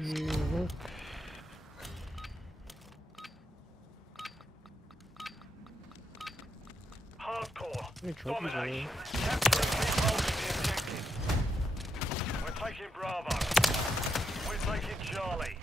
you look? Hardcore. Any trophies on Dominate. Capture and keep holding the objective. We're taking Bravo. We're taking Charlie.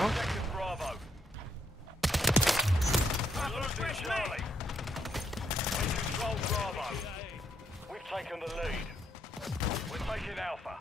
Objective Bravo. We're losing Charlie. We control Bravo. We've taken the lead. We're taking Alpha.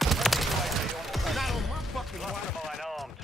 Friendly UAV on station. Not on my fucking watch. Mine armed.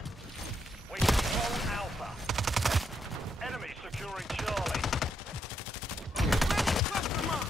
We control Alpha. Enemy securing Charlie. Bravo.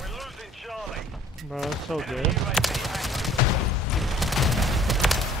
We're losing Charlie. Bro, that's so Enemy good.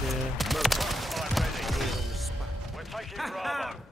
Yeah. Cluster mine ready. Dead on the spot. We're taking Bravo.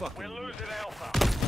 A We're losing Alpha.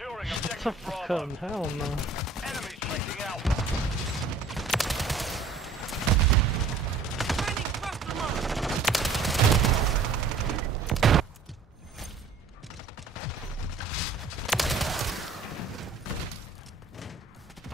Securing What the objective fuck? Bravo. Hell no. Enemies taking Alpha.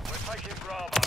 We're taking Bravo.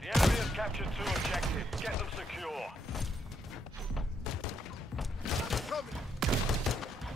The enemy has captured two objectives. Get them secure.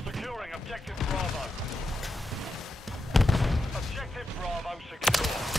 Securing objective Bravo. Bravo secure.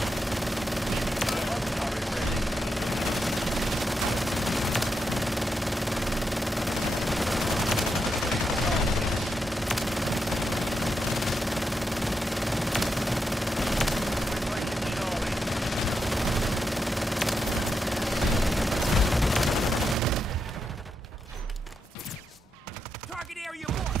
Area marked.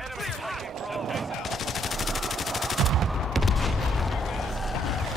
Enemy taking Bravo.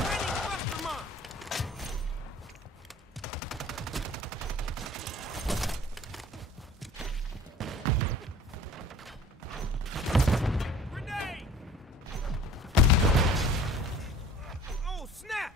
Running cluster mine. Grenade. Oh, snap.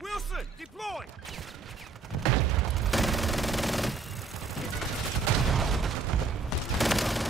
Wheelson, deploy.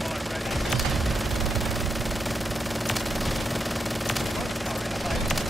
Mine ready. Remote turret available.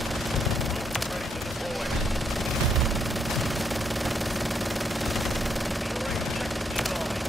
Wheelson ready to deploy. Securing objective Charlie.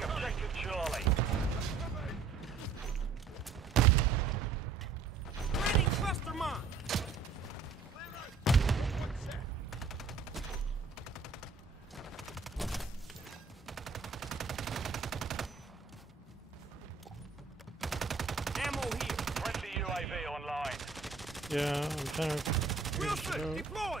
Yeah, I'm trying to. shit Wheelson, deploy!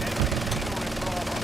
Enemy securing Bravo.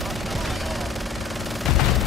Cluster mine armed.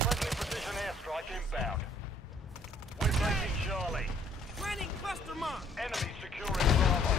Friendly precision airstrike inbound. We're taking Charlie. Planning cluster mine! Enemy securing Bravo.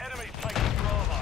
Enemy's taking Bravo.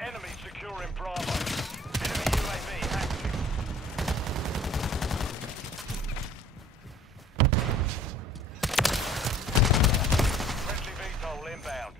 Enemy securing Bravo. Enemy UAV active. Friendly VTOL inbound.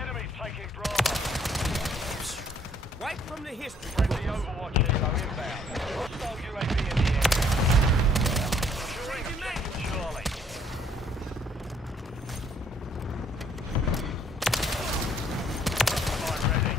Enemy's taking Bravo. Right from the history. Friendly Overwatch helo inbound. Hostile UAV in the area. Securing objective Charlie. Customer ready.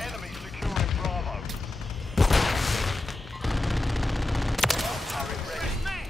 Enemy securing Bravo. Remote turret ready. Fresh man!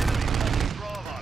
Enemy taking Bravo.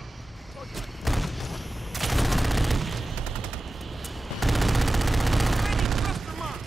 Planning cluster mine!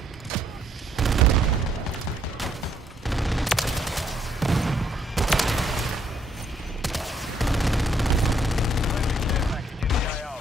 Friendly care package in the AO.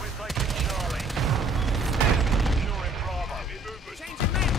We're taking Charlie. Enemy securing Bravo. Changing man!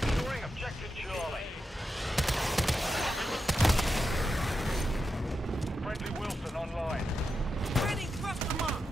Securing objective Charlie. Friendly Wheelson online. Planning cluster mine!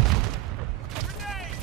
Grenade!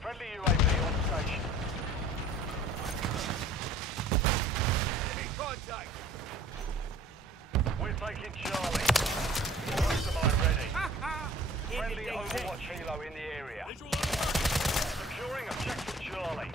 Friendly UAV on station. Contact! We're taking Charlie. Customer ready. Friendly Ended day ten. Overwatch helo in the area. Securing objective Charlie.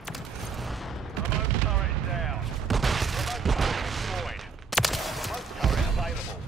Remote turret down. Remote turret destroyed. Remote turret available.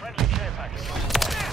Friendly care package on the way.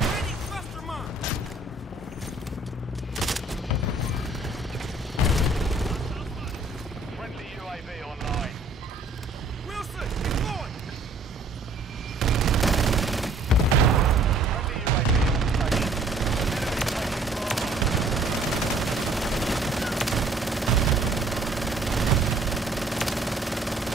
Planning cluster mine! Friendly UAV online. Wheelson, deploy! Friendly UAV on station. Enemy taking Bravo.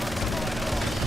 Customer armed.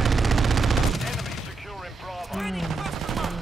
Enemy securing Bravo. Planning cluster mine!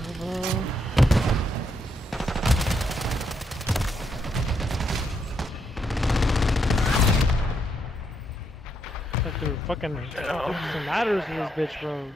That dude fucking matters in this bitch.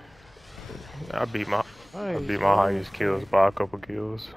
I beat my I beat my highest kills by a couple kills.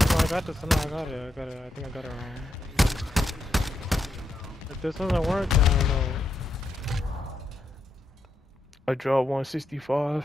Oh, I got this. No, I got it. I got it. I think I got it wrong. If this doesn't work, I don't know. I dropped 165.